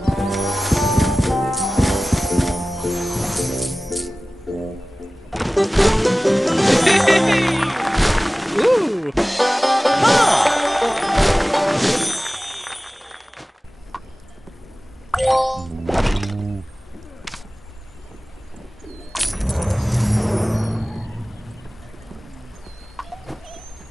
了。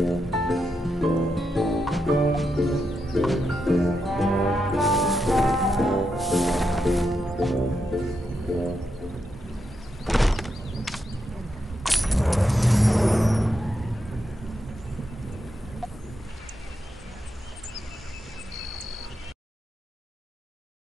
Música